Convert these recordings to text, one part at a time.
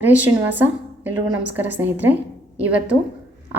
ಹರೇ ಶ್ರೀನಿವಾಸ, ಎಲ್ರಿಗೂ ನಮಸ್ಕಾರ ಸ್ನೇಹಿತರೆ. ಇವತ್ತು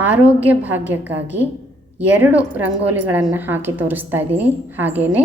ಆರೋಗ್ಯ ಭಾಗ್ಯಕ್ಕಾಗಿ ಎರಡು ರಂಗೋಲಿಗಳನ್ನು ಹಾಕಿ ತೋರಿಸ್ತಾ ಇದ್ದೀನಿ. ಹಾಗೆಯೇ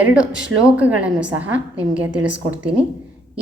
ಎರಡು ಶ್ಲೋಕಗಳನ್ನು ಸಹ ನಿಮಗೆ ತಿಳಿಸ್ಕೊಡ್ತೀನಿ.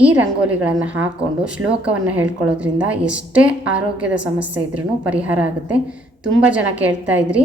ಈ ರಂಗೋಲಿಗಳನ್ನು ಹಾಕ್ಕೊಂಡು ಶ್ಲೋಕವನ್ನು ಹೇಳ್ಕೊಳ್ಳೋದ್ರಿಂದ ಎಷ್ಟೇ ಆರೋಗ್ಯದ ಸಮಸ್ಯೆ ಇದ್ರೂ ಪರಿಹಾರ ಆಗುತ್ತೆ. ತುಂಬ ಜನ ಕೇಳ್ತಾ ಇದ್ರಿ,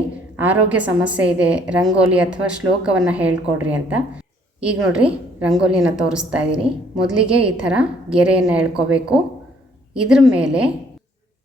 ಆರೋಗ್ಯ ಸಮಸ್ಯೆ ಇದೆ, ರಂಗೋಲಿ ಅಥವಾ ಶ್ಲೋಕವನ್ನು ಹೇಳ್ಕೊಡ್ರಿ ಅಂತ. ಈಗ ನೋಡ್ರಿ ರಂಗೋಲಿನ ತೋರಿಸ್ತಾ ಇದ್ದೀನಿ. ಮೊದಲಿಗೆ ಈ ಥರ ಗೆರೆಯನ್ನು ಎಳ್ಕೋಬೇಕು ಇದ್ರ ಮೇಲೆ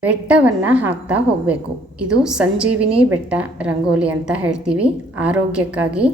ಬೆಟ್ಟವನ್ನು ಹಾಕ್ತಾ ಹೋಗಬೇಕು. ಇದು ಸಂಜೀವಿನಿ ಬೆಟ್ಟ ರಂಗೋಲಿ ಅಂತ ಹೇಳ್ತೀವಿ. ಆರೋಗ್ಯಕ್ಕಾಗಿ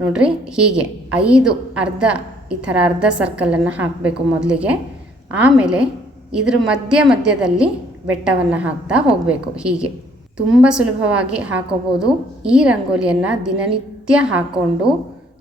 ನೋಡ್ರಿ ಹೀಗೆ ಐದು ಅರ್ಧ, ಈ ಥರ ಅರ್ಧ ಸರ್ಕಲನ್ನು ಹಾಕಬೇಕು ಮೊದಲಿಗೆ. ಆಮೇಲೆ ಇದ್ರ ಮಧ್ಯ ಮಧ್ಯದಲ್ಲಿ ಬೆಟ್ಟವನ್ನು ಹಾಕ್ತಾ ಹೋಗಬೇಕು ಹೀಗೆ. ತುಂಬ ಸುಲಭವಾಗಿ ಹಾಕೋಬೋದು. ಈ ರಂಗೋಲಿಯನ್ನು ದಿನನಿತ್ಯ ಹಾಕ್ಕೊಂಡು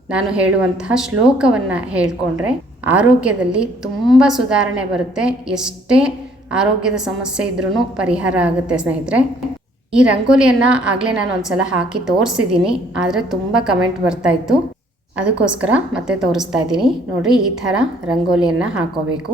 ನಾನು ಹೇಳುವಂತಹ ಶ್ಲೋಕವನ್ನು ಹೇಳ್ಕೊಂಡ್ರೆ ಆರೋಗ್ಯದಲ್ಲಿ ತುಂಬ ಸುಧಾರಣೆ ಬರುತ್ತೆ. ಎಷ್ಟೇ ಆರೋಗ್ಯದ ಸಮಸ್ಯೆ ಇದ್ರೂ ಪರಿಹಾರ ಆಗುತ್ತೆ ಸ್ನೇಹಿತರೆ. ಈ ರಂಗೋಲಿಯನ್ನು ಆಗಲೇ ನಾನು ಒಂದ್ಸಲ ಹಾಕಿ ತೋರಿಸಿದ್ದೀನಿ. ಆದರೆ ತುಂಬ ಕಮೆಂಟ್ ಬರ್ತಾಯಿತ್ತು ಅದಕ್ಕೋಸ್ಕರ ಮತ್ತೆ ತೋರಿಸ್ತಾ ಇದ್ದೀನಿ. ನೋಡಿರಿ, ಈ ಥರ ರಂಗೋಲಿಯನ್ನು ಹಾಕೋಬೇಕು.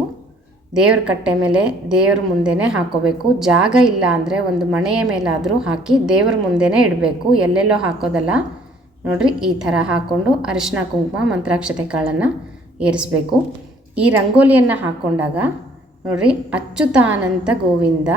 ದೇವ್ರ ಕಟ್ಟೆ ಮೇಲೆ ದೇವ್ರ ಮುಂದೆನೇ ಹಾಕೋಬೇಕು. ಜಾಗ ಇಲ್ಲ ಅಂದರೆ ಒಂದು ಮನೆಯ ಮೇಲಾದರೂ ಹಾಕಿ ದೇವ್ರ ಮುಂದೆನೇ ಇಡಬೇಕು. ಎಲ್ಲೆಲ್ಲೋ ಹಾಕೋದಲ್ಲ. ನೋಡಿರಿ, ಈ ಥರ ಹಾಕ್ಕೊಂಡು ಅರಿಶಿನ ಕುಂಕುಮ, ಮಂತ್ರಾಕ್ಷತೆ ಕಾಳನ್ನು ಏರಿಸಬೇಕು. ಈ ರಂಗೋಲಿಯನ್ನು ಹಾಕ್ಕೊಂಡಾಗ ನೋಡಿರಿ, ಅಚ್ಯುತಾನಂತ ಗೋವಿಂದ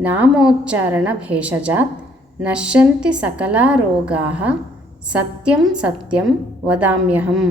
ನಾಮೋಚ್ಚಾರಣ ಭೇಷಜಾತ್ ನಶ್ಯಂತಿ ಸಕಲ ಸತ್ಯಂ ಸತ್ಯಂ ವದಾಮ್ಯಹಂ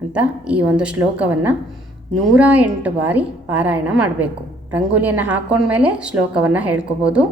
ಅಂತ ಈ ಒಂದು ಶ್ಲೋಕವನ್ನು ನೂರ ಎಂಟು ಬಾರಿ ಪಾರಾಯಣ ಮಾಡಬೇಕು. ರಂಗೋಲಿಯನ್ನು ಹಾಕ್ಕೊಂಡ್ಮೇಲೆ ಶ್ಲೋಕವನ್ನು ಹೇಳ್ಕೋಬೋದು.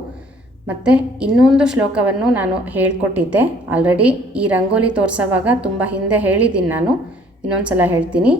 ಮತ್ತು ಇನ್ನೊಂದು ಶ್ಲೋಕವನ್ನು ನಾನು ಹೇಳ್ಕೊಟ್ಟಿದ್ದೆ. ಆಲ್ರೆಡಿ ಈ ರಂಗೋಲಿ ತೋರಿಸೋವಾಗ ತುಂಬ ಹಿಂದೆ ಹೇಳಿದ್ದೀನಿ ನಾನು. ಇನ್ನೊಂದು ಸಲ ಹೇಳ್ತೀನಿ.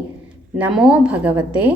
ನಮೋ ಭಗವತೆ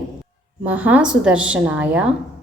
ಮಹಾಸುದರ್ಶನಾಯ,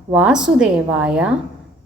ವಾಸುದೇವಾಯ,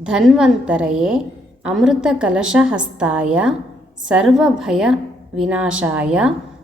ಧನ್ವಂತರಯೇ ಅಮೃತ ಕಲಶಹಸ್ತಾಯ ಸರ್ವಭಯ ವಿನಾಶಾಯ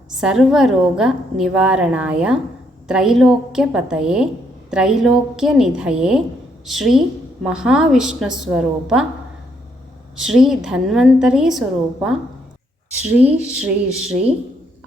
ಸರ್ವರೋಗ ನಿವಾರಣಾಯ ತ್ರೈಲೋಕ್ಯಪತಯೇ, ತ್ರೈಲೋಕ್ಯನಿಧಯೇ, ಶ್ರೀ ಮಹಾವಿಷ್ಣುಸ್ವರೂಪ, ಶ್ರೀ ಧನ್ವಂತರಿ ಸ್ವರೂಪ, ಶ್ರೀ ಶ್ರೀ ಶ್ರೀ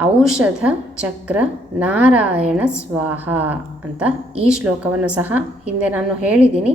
ಔಷಧ ಚಕ್ರ ನಾರಾಯಣ ಸ್ವಾಹ ಅಂತ ಈ ಶ್ಲೋಕವನ್ನು ಸಹ ಹಿಂದೆ ನಾನು ಹೇಳಿದ್ದೀನಿ.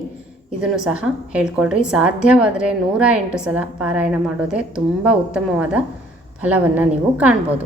ಇದನ್ನು ಸಹ ಹೇಳ್ಕೊಳ್ರಿ ಸಾಧ್ಯವಾದರೆ ನೂರ ಎಂಟು ಸಲ ಪಾರಾಯಣ ಮಾಡೋದೇ ತುಂಬ ಉತ್ತಮವಾದ ಫಲವನ್ನು ನೀವು ಕಾಣ್ಬೋದು.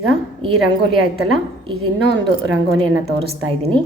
ಈಗ ಈ ರಂಗೋಲಿ ಆಯ್ತಲ್ಲ? ಈಗ ಇನ್ನೊಂದು ರಂಗೋಲಿಯನ್ನು ತೋರಿಸ್ತಾ ಇದ್ದೀನಿ.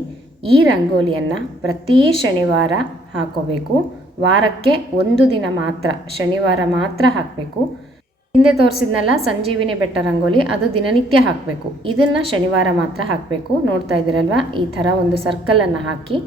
ಈ ರಂಗೋಲಿಯನ್ನು ಪ್ರತಿ ಶನಿವಾರ ಹಾಕೋಬೇಕು. ವಾರಕ್ಕೆ ಒಂದು ದಿನ ಮಾತ್ರ, ಶನಿವಾರ ಮಾತ್ರ ಹಾಕಬೇಕು. ಹಿಂದೆ ತೋರಿಸಿದ್ನಲ್ಲ, ಸಂಜೀವಿನಿ ಬೆಟ್ಟ ರಂಗೋಲಿ, ಅದು ದಿನನಿತ್ಯ ಹಾಕಬೇಕು. ಇದನ್ನು ಶನಿವಾರ ಮಾತ್ರ ಹಾಕಬೇಕು. ನೋಡ್ತಾ ಇದ್ದೀರಲ್ವ? ಈ ಥರ ಒಂದು ಸರ್ಕಲನ್ನು ಹಾಕಿ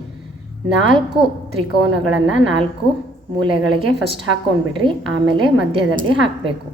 ನಾಲ್ಕು ತ್ರಿಕೋನಗಳನ್ನು, ನಾಲ್ಕು ಮೂಲೆಗಳಿಗೆ ಫಸ್ಟ್ ಹಾಕ್ಕೊಂಡ್ಬಿಡ್ರಿ. ಆಮೇಲೆ ಮಧ್ಯದಲ್ಲಿ ಹಾಕಬೇಕು.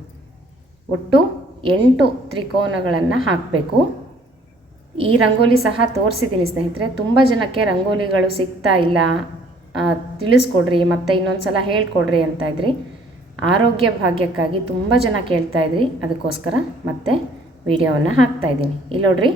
ಒಟ್ಟು ಎಂಟು ತ್ರಿಕೋನಗಳನ್ನು ಹಾಕಬೇಕು. ಈ ರಂಗೋಲಿ ಸಹ ತೋರಿಸಿದ್ದೀನಿ ಸ್ನೇಹಿತರೆ. ತುಂಬ ಜನಕ್ಕೆ ರಂಗೋಲಿಗಳು ಸಿಗ್ತಾ ಇಲ್ಲ. ತಿಳಿಸ್ಕೊಡ್ರಿ ಮತ್ತು ಇನ್ನೊಂದು ಸಲ ಹೇಳ್ಕೊಡ್ರಿ ಅಂತ ಇದ್ರಿ. ಆರೋಗ್ಯ ಭಾಗ್ಯಕ್ಕಾಗಿ ತುಂಬ ಜನ ಕೇಳ್ತಾ ಇದ್ರಿ. ಅದಕ್ಕೋಸ್ಕರ ಮತ್ತೆ ವಿಡಿಯೋವನ್ನು ಹಾಕ್ತಾಯಿದ್ದೀನಿ ಇಲ್ಲಿ ನೋಡ್ರಿ,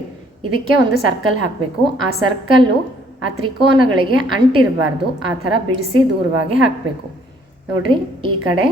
ಇದಕ್ಕೆ ಒಂದು ಸರ್ಕಲ್ ಹಾಕಬೇಕು. ಆ ಸರ್ಕಲ್ಲು ಆ ತ್ರಿಕೋನಗಳಿಗೆ ಅಂಟಿರಬಾರ್ದು. ಆ ಥರ ಬಿಡಿಸಿ ದೂರವಾಗಿ ಹಾಕಬೇಕು. ನೋಡ್ರಿ, ಈ ಕಡೆ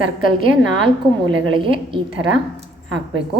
ಸರ್ಕಲ್ಗೆ ನಾಲ್ಕು ಮೂಲೆಗಳಿಗೆ ಈ ಥರ ಹಾಕಬೇಕು.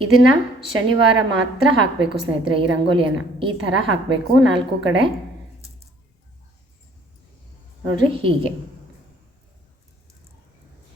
ಇದನ್ನು ಶನಿವಾರ ಮಾತ್ರ ಹಾಕಬೇಕು ಸ್ನೇಹಿತರೆ, ಈ ರಂಗೋಲಿಯನ್ನು. ಈ ಥರ ಹಾಕಬೇಕು ನಾಲ್ಕು ಕಡೆ. ನೋಡ್ರಿ, ಹೀಗೆ.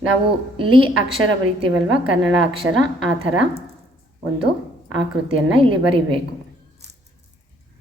ನಾವು ಲಿ ಅಕ್ಷರ ಬರಿತೀವಲ್ವ? ಕನ್ನಡ ಅಕ್ಷರ, ಆ ಥರ ಒಂದು ಆಕೃತಿಯನ್ನು ಇಲ್ಲಿ ಬರಿಬೇಕು.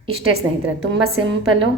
ಇಷ್ಟೇ ಸ್ನೇಹಿತರೆ, ತುಂಬ ಸಿಂಪಲ್ಲು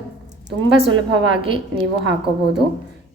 ತುಂಬ ಸುಲಭವಾಗಿ ನೀವು ಹಾಕೋಬೋದು.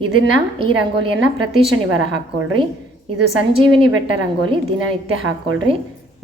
ಇದನ್ನು ಈ ರಂಗೋಲಿಯನ್ನು ಪ್ರತಿ ಶನಿವಾರ ಹಾಕ್ಕೊಳ್ರಿ. ಇದು ಸಂಜೀವಿನಿ ಬೆಟ್ಟ ರಂಗೋಲಿ, ದಿನನಿತ್ಯ ಹಾಕ್ಕೊಳ್ರಿ.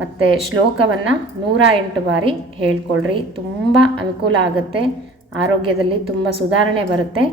ಮತ್ತು ಶ್ಲೋಕವನ್ನು ನೂರ ಎಂಟು ಬಾರಿ ಹೇಳ್ಕೊಳ್ರಿ. ತುಂಬ ಅನುಕೂಲ ಆಗುತ್ತೆ. ಆರೋಗ್ಯದಲ್ಲಿ ತುಂಬ ಸುಧಾರಣೆ ಬರುತ್ತೆ.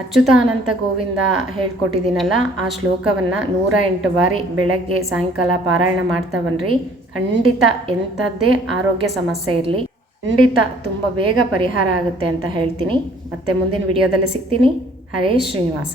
ಅಚ್ಯುತಾನಂತ ಗೋವಿಂದ ಹೇಳ್ಕೊಟ್ಟಿದ್ದೀನಲ್ಲ, ಆ ಶ್ಲೋಕವನ್ನು ನೂರ ಎಂಟು ಬಾರಿ ಬೆಳಗ್ಗೆ ಸಾಯಂಕಾಲ ಪಾರಾಯಣ ಮಾಡ್ತಾ ಬನ್ನಿರಿ ಖಂಡಿತ ಎಂಥದ್ದೇ ಆರೋಗ್ಯ ಸಮಸ್ಯೆ ಇರಲಿ. ಖಂಡಿತ ತುಂಬ ಬೇಗ ಪರಿಹಾರ ಆಗುತ್ತೆ ಅಂತ ಹೇಳ್ತೀನಿ. ಮತ್ತೆ ಮುಂದಿನ ವಿಡಿಯೋದಲ್ಲಿ ಸಿಗ್ತೀನಿ. ಹರೇ ಶ್ರೀನಿವಾಸ.